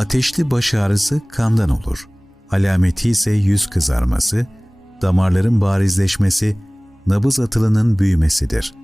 Ateşli baş ağrısı kandan olur. Alameti ise yüz kızarması, damarların barizleşmesi, nabız atılının büyümesidir.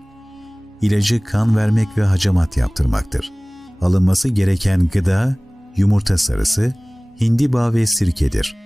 İlacı kan vermek ve hacamat yaptırmaktır. Alınması gereken gıda yumurta sarısı, hindiba ve sirkedir.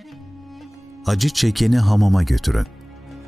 Acı çekeni hamama götürün.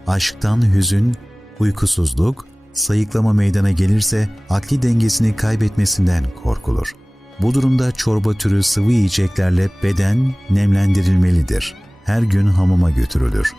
Aşktan hüzün, uykusuzluk, sayıklama meydana gelirse akli dengesini kaybetmesinden korkulur. Bu durumda çorba türü sıvı yiyeceklerle beden nemlendirilmelidir. Her gün hamama götürülür.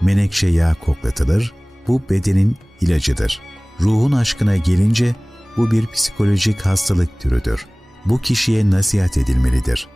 Menekşe yağı koklatılır. Bu bedenin ilacıdır. Ruhun aşkına gelince bu bir psikolojik hastalık türüdür. Bu kişiye nasihat edilmelidir.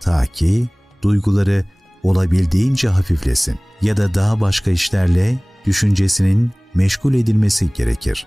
Ta ki duyguları olabildiğince hafiflesin ya da daha başka işlerle düşüncesinin meşgul edilmesi gerekir.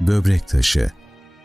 Böbrek taşı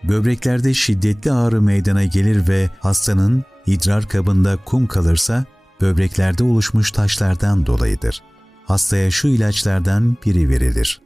Böbreklerde şiddetli ağrı meydana gelir ve hastanın idrar kabında kum kalırsa böbreklerde oluşmuş taşlardan dolayıdır. Hastaya şu ilaçlardan biri verilir.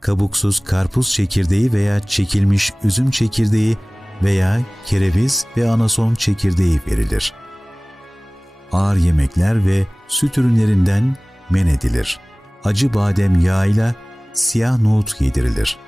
Kabuksuz karpuz çekirdeği veya çekilmiş üzüm çekirdeği veya kereviz ve anason çekirdeği verilir. Ağır yemekler ve süt ürünlerinden men edilir. Acı badem yağıyla siyah nohut yedirilir.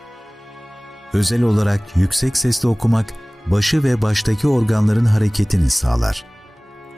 Özel olarak yüksek sesle okumak başı ve baştaki organların hareketini sağlar.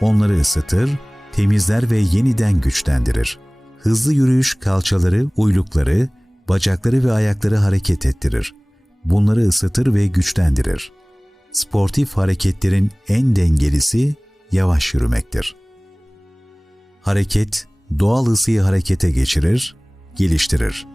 Onları ısıtır, temizler ve yeniden güçlendirir. Hızlı yürüyüş kalçaları, uylukları, bacakları ve ayakları hareket ettirir. Bunları ısıtır ve güçlendirir. Sportif hareketlerin en dengelisi yavaş yürümektir. Hareket, doğal ısıyı harekete geçirir, geliştirir.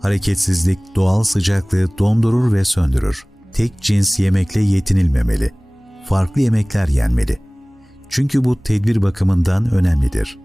Hareketsizlik doğal sıcaklığı dondurur ve söndürür. Tek cins yemekle yetinilmemeli. Farklı yemekler yenmeli. Çünkü bu tedbir bakımından önemlidir.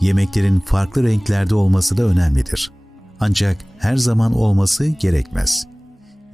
Yemeklerin farklı renklerde olması da önemlidir. Ancak her zaman olması gerekmez.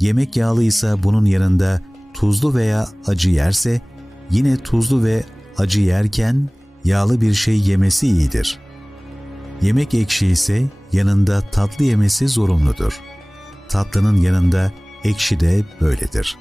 Yemek yağlıysa bunun yanında tuzlu veya acı yerse yine tuzlu ve acı yerken yağlı bir şey yemesi iyidir. Yemek ekşi ise yanında tatlı yemesi zorunludur. Tatlının yanında ekşi de böyledir.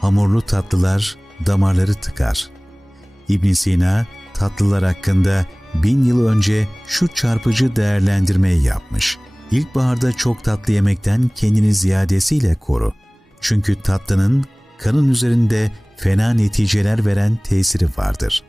Hamurlu tatlılar damarları tıkar. ibn Sina tatlılar hakkında bin yıl önce şu çarpıcı değerlendirmeyi yapmış. İlkbaharda çok tatlı yemekten kendini ziyadesiyle koru. Çünkü tatlının kanın üzerinde fena neticeler veren tesiri vardır.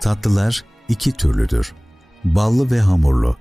Tatlılar iki türlüdür. Ballı ve hamurlu.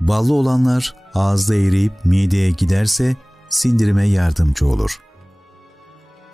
Ballı olanlar ağızda eriyip mideye giderse sindirime yardımcı olur.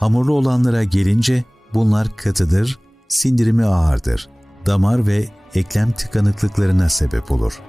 Hamurlu olanlara gelince bunlar katıdır, sindirimi ağırdır. Damar ve eklem tıkanıklıklarına sebep olur.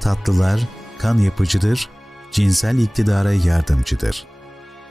Tatlılar kan yapıcıdır, cinsel iktidara yardımcıdır.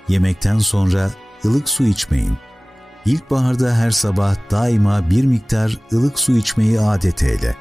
Yemekten sonra ılık su içmeyin. İlkbaharda her sabah daima bir miktar ılık su içmeyi adet eyle.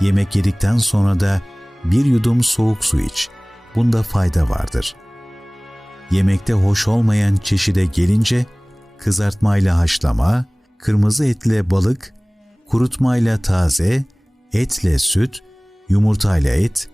Yemek yedikten sonra da bir yudum soğuk su iç. Bunda fayda vardır. Yemekte hoş olmayan çeşide gelince kızartmayla haşlama, kırmızı etle balık, kurutmayla taze, etle süt, yumurtayla et,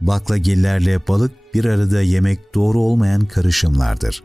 baklagillerle balık bir arada yemek doğru olmayan karışımlardır.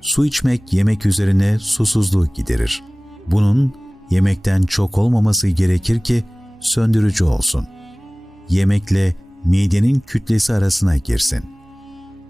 Su içmek yemek üzerine susuzluğu giderir. Bunun yemekten çok olmaması gerekir ki söndürücü olsun. Yemekle midenin kütlesi arasına girsin.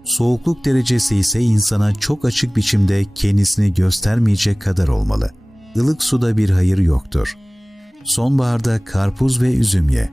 Soğukluk derecesi ise insana çok açık biçimde kendisini göstermeyecek kadar olmalı. Ilık suda bir hayır yoktur. Sonbaharda karpuz ve üzüm ye.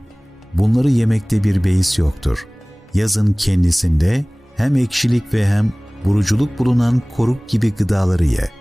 Bunları yemekte bir beis yoktur. Yazın kendisinde hem ekşilik ve hem buruculuk bulunan koruk gibi gıdaları ye.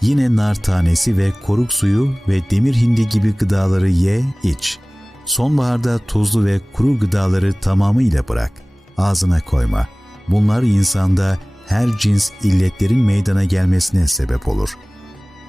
Yine nar tanesi ve koruk suyu ve demir hindi gibi gıdaları ye, iç. Sonbaharda tuzlu ve kuru gıdaları tamamıyla bırak. Ağzına koyma. Bunlar insanda her cins illetlerin meydana gelmesine sebep olur.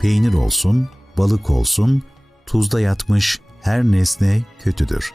Peynir olsun, balık olsun, tuzda yatmış her nesne kötüdür.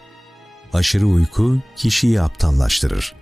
Aşırı uyku kişiyi aptallaştırır.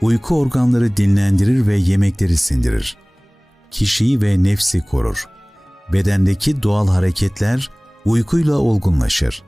Uyku organları dinlendirir ve yemekleri sindirir. Kişiyi ve nefsi korur. Bedendeki doğal hareketler uykuyla olgunlaşır.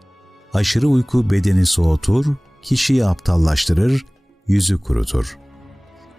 Aşırı uyku bedeni soğutur, kişiyi aptallaştırır, yüzü kurutur.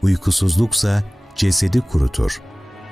Uykusuzluksa cesedi kurutur.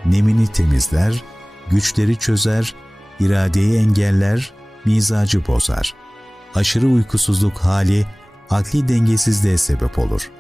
Nemini temizler, güçleri çözer, iradeyi engeller, mizacı bozar. Aşırı uykusuzluk hali akli dengesizliğe sebep olur.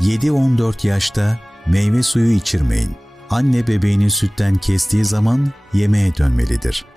7-14 yaşta meyve suyu içirmeyin. Anne bebeğini sütten kestiği zaman yemeğe dönmelidir.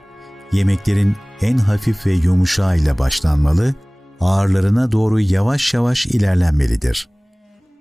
Yemeklerin en hafif ve yumuşağıyla başlanmalı, ağırlarına doğru yavaş yavaş ilerlenmelidir.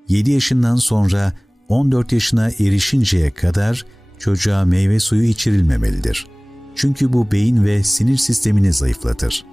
7 yaşından sonra 14 yaşına erişinceye kadar çocuğa meyve suyu içirilmemelidir. Çünkü bu beyin ve sinir sistemini zayıflatır.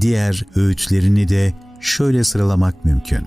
Diğer öğütlerini de şöyle sıralamak mümkün.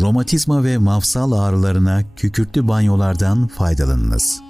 Romatizma ve mafsal ağrılarına kükürtlü banyolardan faydalanınız.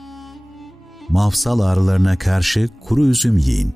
Mafsal ağrılarına karşı kuru üzüm yiyin.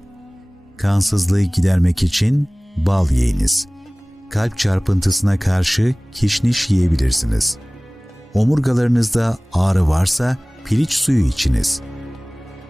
Kansızlığı gidermek için bal yiyiniz. Kalp çarpıntısına karşı kişniş yiyebilirsiniz. Omurgalarınızda ağrı varsa piliç suyu içiniz.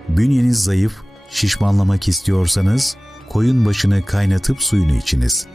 Bünyeniz zayıf, şişmanlamak istiyorsanız koyun başını kaynatıp suyunu içiniz.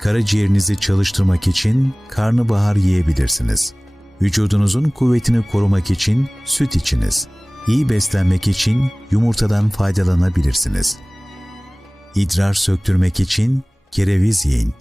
Karaciğerinizi çalıştırmak için karnabahar yiyebilirsiniz. Vücudunuzun kuvvetini korumak için süt içiniz. İyi beslenmek için yumurtadan faydalanabilirsiniz. İdrar söktürmek için kereviz yiyin.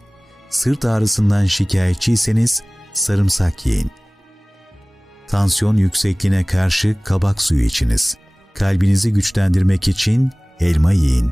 Sırt ağrısından şikayetçiyseniz sarımsak yiyin. Tansiyon yüksekliğine karşı kabak suyu içiniz. Kalbinizi güçlendirmek için elma yiyin.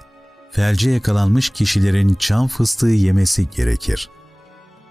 Felce yakalanmış kişilerin çam fıstığı yemesi gerekir.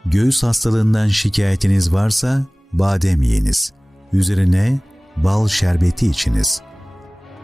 Göğüs hastalığından şikayetiniz varsa badem yiyiniz. Üzerine bal şerbeti içiniz.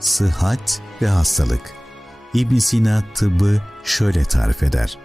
Sıhhat ve hastalık ibn Sina tıbbı şöyle tarif eder.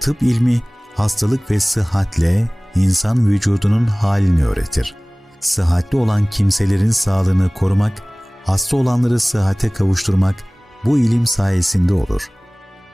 Tıp ilmi hastalık ve sıhhatle insan vücudunun halini öğretir. Sıhhatli olan kimselerin sağlığını korumak, hasta olanları sıhhate kavuşturmak bu ilim sayesinde olur.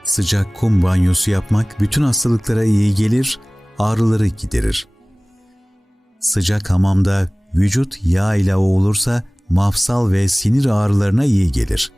Sıcak kum banyosu yapmak bütün hastalıklara iyi gelir, ağrıları giderir. Sıcak hamamda vücut yağ ile oğulursa mafsal ve sinir ağrılarına iyi gelir.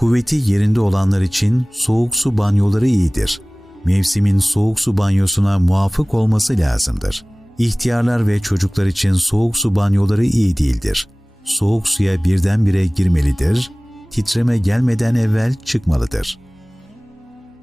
Kuvveti yerinde olanlar için soğuk su banyoları iyidir. Mevsimin soğuk su banyosuna muvafık olması lazımdır. İhtiyarlar ve çocuklar için soğuk su banyoları iyi değildir. Soğuk suya birdenbire girmelidir, titreme gelmeden evvel çıkmalıdır.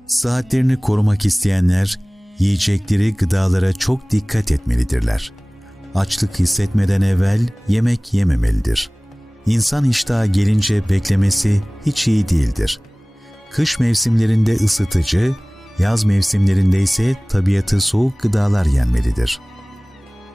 Saatlerini korumak isteyenler yiyecekleri gıdalara çok dikkat etmelidirler. Açlık hissetmeden evvel yemek yememelidir. İnsan iştahı gelince beklemesi hiç iyi değildir. Kış mevsimlerinde ısıtıcı, yaz mevsimlerinde ise tabiatı soğuk gıdalar yenmelidir.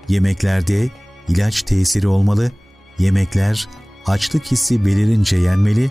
Yemeklerde ilaç tesiri olmalı, yemekler açlık hissi belirince yenmeli,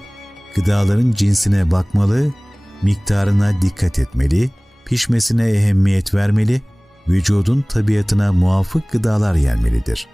gıdaların cinsine bakmalı, miktarına dikkat etmeli, pişmesine ehemmiyet vermeli, vücudun tabiatına muafık gıdalar yenmelidir.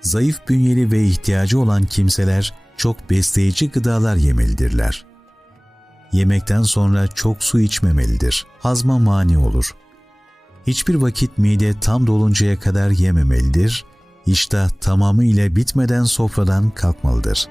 Zayıf bünyeli ve ihtiyacı olan kimseler çok besleyici gıdalar yemelidirler. Yemekten sonra çok su içmemelidir. Hazma mani olur. Hiçbir vakit mide tam doluncaya kadar yememelidir. İştah tamamıyla bitmeden sofradan kalkmalıdır.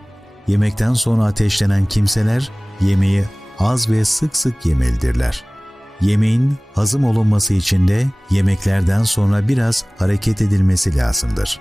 Yemekten sonra ateşlenen kimseler yemeği az ve sık sık yemelidirler. Yemeğin hazım olunması için de yemeklerden sonra biraz hareket edilmesi lazımdır.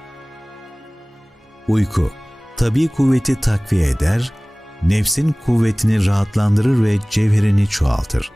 Uyku, tabi kuvveti takviye eder, nefsin kuvvetini rahatlandırır ve cevherini çoğaltır.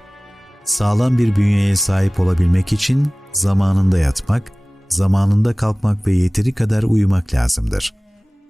Sağlam bir bünyeye sahip olabilmek için zamanında yatmak, zamanında kalkmak ve yeteri kadar uyumak lazımdır.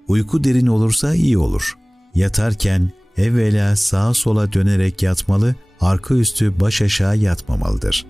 Uyku derin olursa iyi olur. Yatarken evvela sağa sola dönerek yatmalı, arka üstü baş aşağı yatmamalıdır.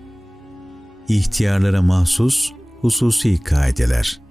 İhtiyarlara mahsus hususi kaideler.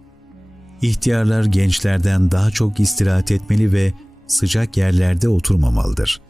İhtiyarlar gençlerden daha çok istirahat etmeli ve sıcak yerlerde oturmamalıdır.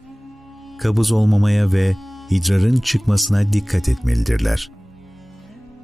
Kabız olmamaya ve idrarın çıkmasına dikkat etmelidirler.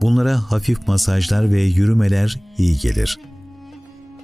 Bunlara hafif masajlar ve yürümeler iyi gelir.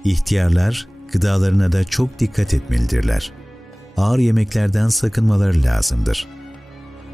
İhtiyarlar gıdalarına da çok dikkat etmelidirler. Ağır yemeklerden sakınmaları lazımdır.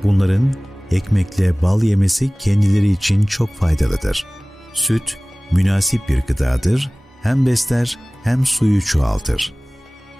Bunların ekmekle bal yemesi kendileri için çok faydalıdır. Süt münasip bir gıdadır, hem besler hem suyu çoğaltır.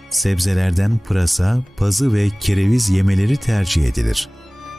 Sebzelerden pırasa, pazı ve kereviz yemeleri tercih edilir.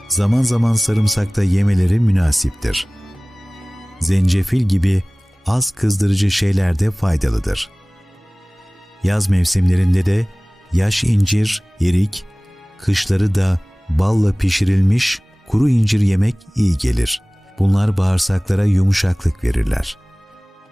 Zaman zaman sarımsak da yemeleri münasiptir. Zencefil gibi az kızdırıcı şeyler de faydalıdır. Yaz mevsimlerinde de yaş incir, erik, kışları da balla pişirilmiş kuru incir yemek iyi gelir. Bunlar bağırsaklara yumuşaklık verirler.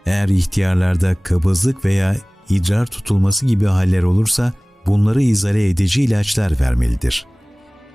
Eğer ihtiyarlarda kabızlık veya idrar tutulması gibi haller olursa bunları izale edici ilaçlar vermelidir.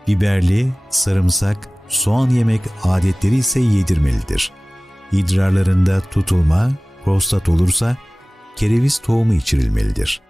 Biberli, sarımsak, soğan yemek adetleri ise yedirmelidir. İdrarlarında tutulma, prostat olursa kereviz tohumu içirilmelidir.